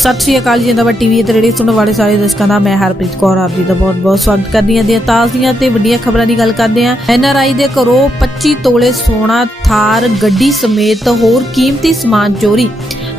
ਸਤਿ ਸ਼੍ਰੀ ਅਕਾਲ ਜੀ ਜਿੰਦਾਬਾਦ ਟੀਵੀ ਤੇ ਰੇਡੀਓ ਸੁਣਨ ਵਾਲੇ ਸਾਰੇ ਦਰਸ਼ਕਾਂ ਦਾ, ਮੈਂ ਹਰਪ੍ਰੀਤ ਕੌਰ, ਆਪ ਜੀ ਦਾ ਬਹੁਤ-ਬਹੁਤ ਸਵਾਗਤ ਕਰਦੀ ਹਾਂ। ਦੀਆਂ ਤਾਜ਼ੀਆਂ ਤੇ ਵੱਡੀਆਂ ਖਬਰਾਂ ਦੀ ਗੱਲ ਕਰਦੇ ਹਾਂ। ਐਨਆਰਆਈ ਦੇ ਘਰੋਂ 25 ਤੋਲੇ ਸੋਨਾ, ਥਾਰ, ਗੱਡੀ ਸਮੇਤ ਹੋਰ ਕੀਮਤੀ ਸਮਾਨ ਚੋਰੀ।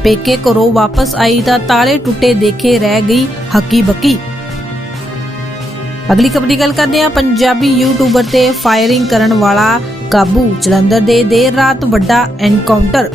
ਪੇਕੇ ਘਰੋਂ ਵਾਪਸ ਆਈ ਤਾਂ ਤਾਲੇ ਟੁੱਟੇ ਦੇਖੇ ਰਹਿ ਗਈ ਹੱਕੀ ਬੱਕੀ। ਅਗਲੀ ਖਬਰ ਦੀ ਗੱਲ ਕਰਦੇ ਹਾਂ। ਪੰਜਾਬੀ ਯੂਟਿਊਬਰ ਤੇ ਫਾਇਰਿੰਗ ਕਰਨ ਵਾਲਾ ਕਾਬੂ, ਜਲੰਧਰ ਦੇ ਦੇਰ ਰਾਤ ਵੱਡਾ ਐਨਕਾਊਂਟਰ।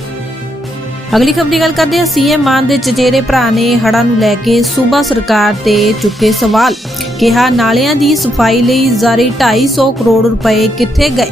ਅਗਲੀ ਖਬਰ ਦੀ ਗੱਲ ਕਰਦੇ ਹਾਂ। ਸੀਐਮ ਮਾਨ ਦੇ ਚਚੇਰੇ ਭਰਾ ਨੇ ਹੜ੍ਹਾਂ ਨੂੰ ਲੈ ਕੇ ਸੂਬਾ ਸਰਕਾਰ ਤੇ ਚੁੱਕੇ ਸਵਾਲ। ਕਿਹਾ, ਨਾਲਿਆਂ ਦੀ ਸਫ਼ਾਈ ਲਈ ਜਾਰੀ 250 ਕਰੋੜ ਰੁਪਏ ਕਿੱਥੇ ਗਏ?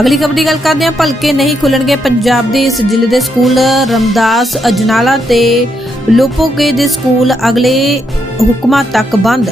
ਅਗਲੀ ਖਬਰ ਦੀ ਗੱਲ ਕਰਦੇ ਹਾਂ। ਭਲਕੇ ਨਹੀਂ ਖੁੱਲਣਗੇ ਪੰਜਾਬ ਦੇ ਇਸ ਜ਼ਿਲ੍ਹੇ ਦੇ ਸਕੂਲ। ਰਮਦਾਸ, ਅਜਨਾਲਾ ਤੇ ਲੋਪੋਗੇ ਦੇ ਸਕੂਲ ਅਗਲੇ ਹੁਕਮਾਂ ਤੱਕ ਬੰਦ।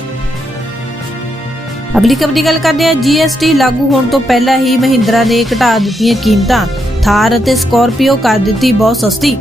ਅਗਲੀ ਖਬਰ ਦੀ ਗੱਲ ਕਰਦੇ ਹਾਂ। ਜੀਐਸਟੀ ਲਾਗੂ ਹੋਣ ਤੋਂ ਪਹਿਲਾਂ ਹੀ ਮਹਿੰਦਰਾ ਨੇ ਘਟਾ ਦਿੱਤੀਆਂ ਕੀਮਤਾਂ। ਥਾਰ ਅਤੇ ਸਕਾਰਪੀਓ ਕਰ ਦਿੱਤੀ, ਬਹੁਤ ਸਸਤੀ।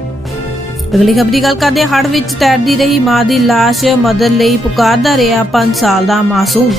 ਅਗਲੀ ਖਬਰ ਦੀ ਗੱਲ ਕਰਦੇ ਹੜ ਹੜ੍ਹ ਵਿੱਚ ਤੈਰਦੀ ਰਹੀ ਮਾਂ ਦੀ ਲਾਸ਼ ਮਦਦ ਲਈ ਪੁਕਾਰਦਾ ਰਿਹਾ 5 ਸਾਲ ਦਾ ਮਾਸੂਮ।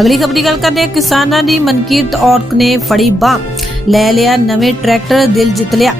ਅਗਲੀ ਖਬਰ ਦੀ ਗੱਲ ਕਰਦੇ ਕਿਸਾਨਾਂ ਦੀ ਮਨਕੀਰਤ ਔਰਤ ਨੇ ਫੜੀ ਬਾਹ। ਲੈ ਲਿਆ ਨਵੇਂ ਟਰੈਕਟਰ, ਦਿਲ ਜਿੱਤ ਲਿਆ।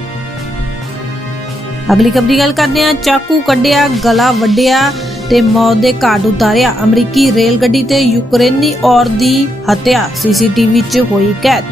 ਅਗਲੀ ਖਬਰ ਦੀ ਗੱਲ ਕਰਦੇ ਆ ਚਾਕੂ ਕੱਢਿਆ, ਗਲਾ ਵੱਢਿਆ ਤੇ ਮੌਤ ਦੇ ਘਾਟ ਉਤਾਰਿਆ। ਅਮਰੀਕੀ ਰੇਲ ਗੱਡੀ ਤੇ ਯੂਕਰੇਨੀ ਔਰਤ ਦੀ ਹੱਤਿਆ। ਸੀਸੀਟੀਵੀ 'ਚ ਹੋਈ ਕੈਦ।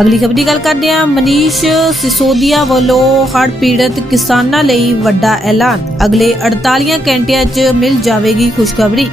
ਅਗਲੀ ਖਬਰ ਦੀ ਗੱਲ ਕਰਦੇ ਹਾਂ। ਮਨੀਸ਼ ਸਿਸੋਦੀਆ ਵੱਲੋਂ ਹੜ੍ਹ ਪੀੜਤ ਕਿਸਾਨਾਂ ਲਈ ਵੱਡਾ ਐਲਾਨ। ਅਗਲੇ 48 ਘੰਟਿਆਂ 'ਚ ਮਿਲ ਜਾਵੇਗੀ ਖੁਸ਼ਖਬਰੀ।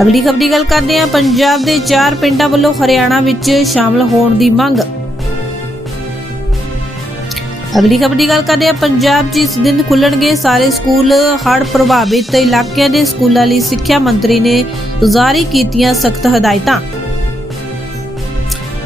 ਅਗਲੀ ਖਬਰ ਦੀ ਗੱਲ ਕਰਦੇ ਹਾਂ। ਪੰਜਾਬ ਦੇ ਚਾਰ ਪਿੰਡਾਂ ਵੱਲੋਂ ਹਰਿਆਣਾ ਵਿੱਚ ਸ਼ਾਮਲ ਹੋਣ ਦੀ ਮੰਗ। ਅਗਲੀ ਖਬਰ ਦੀ ਗੱਲ ਕਰਦੇ ਹਾਂ। ਪੰਜਾਬ 'ਚ ਇਸ ਦਿਨ ਖੁੱਲਣਗੇ ਸਾਰੇ ਸਕੂਲ। ਹੜ੍ਹ ਪ੍ਰਭਾਵਿਤ ਇਲਾਕਿਆਂ ਦੇ ਸਕੂਲਾਂ ਲਈ ਸਿੱਖਿਆ ਮੰਤਰੀ ਨੇ ਜਾਰੀ ਕੀਤੀਆਂ ਸਖਤ ਹਦਾਇਤਾਂ।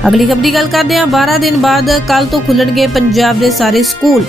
ਅਗਲੀ ਖਬਰ ਦੀ ਗੱਲ ਕਰਦੇ ਹਾਂ। 12 ਦਿਨ ਬਾਅਦ ਕੱਲ ਤੋਂ ਖੁੱਲਣਗੇ ਪੰਜਾਬ ਦੇ ਸਾਰੇ ਸਕੂਲ।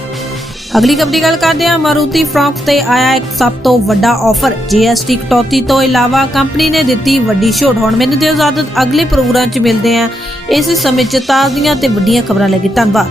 ਅਗਲੀ ਖਬਰ ਦੀ ਗੱਲ ਕਰਦੇ ਹਾਂ। ਮਾਰੂਤੀ ਫਰੌਂਕ ਤੇ ਆਇਆ ਇੱਕ ਸਭ ਤੋਂ ਵੱਡਾ ਆਫਰ। ਜੀਐਸਟੀ ਕਟੌਤੀ ਤੋਂ ਇਲਾਵਾ ਕੰਪਨੀ ਨੇ ਦਿੱਤੀ ਵੱਡੀ ਛੋਟ। ਹੁਣ ਮੈਨੂੰ ਦਿਓ ਇਜਾਜ਼ਤ। ਅਗਲੇ ਪ੍ਰੋਗਰਾਮ 'ਚ ਮਿਲਦੇ ਹਾਂ। ਇਸ ਸਮੇਂ 'ਚ ਤਾਜ਼ੀਆਂ ਤੇ ਵੱਡੀਆਂ ਖਬਰਾਂ ਲੈ ਕੇ। ਧੰਨਵਾਦ।